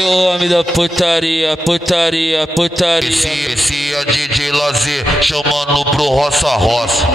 Olha o homem da putaria, putaria, putaria. Esse, esse é DJ Lazer, chamando pro roça roça.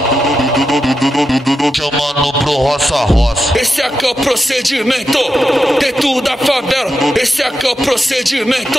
Chamando pro roça roça. Esse aqui é o procedimento dentro da favela. Esse aqui é o procedimento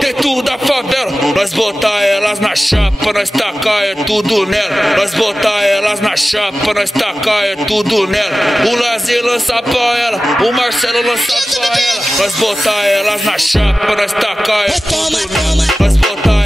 dentro da favela. Nós botar elas na chapa, nós tacar é tudo nela. Nós botar elas na chapa, nós tacar é tudo nela. O Lazer lança pra ela, o Marcelo lança pra ela. Nós botar elas na chapa, nós tacar é tudo nela. Nós botar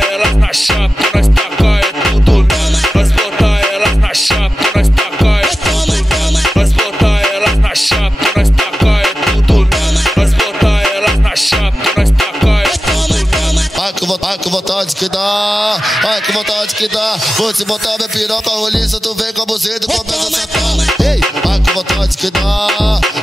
Ai que, vontade que dá, ai que vontade que dá. Vou te botar minha piroca roliça, tu vem com a buzeta e começa a sentar. Ei, ai que vontade que dá,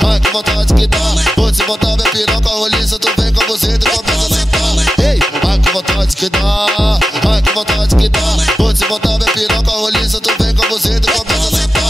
ai que vontade que dá. Vou te botar minha piroca roliça, tu vem com a buzeta e começa a sentar. Ei, ai que vontade que dá, ai que vontade que dá. Vou te botar minha piroca roliça, tu vem com a buzeta e começa a sentar.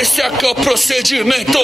Esse aqui é o procedimento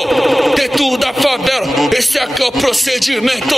dentro da favela. Esse aqui é o procedimento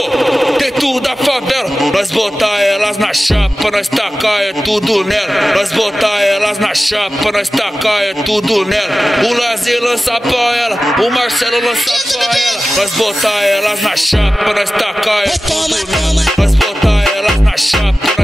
dentro da favela. Nós botar elas na chapa, nós tacar é tudo nela. Nós botar elas na chapa, nós tacar é tudo nela. O Lazer lança pra ela, o Marcelo lança pra ela. Nós botar elas na chapa, nós tacar é tudo nela. Nós botar elas na chapa,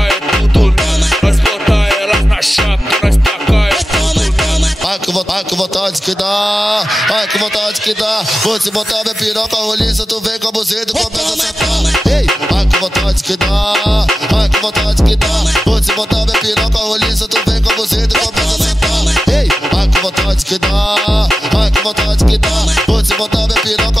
vontade que dá. Ai, com vontade que dá. Vou te botar minha piroca roliça, tu vem com a buzeta e começa a. Ei, ai, com vontade que dá. Ai, com vontade que dá. Vou te botar minha piroca roliça, tu vem com a buzeta e começa a. Ei, ai, com vontade que dá. Ai, com vontade que dá. Vou te botar minha piroca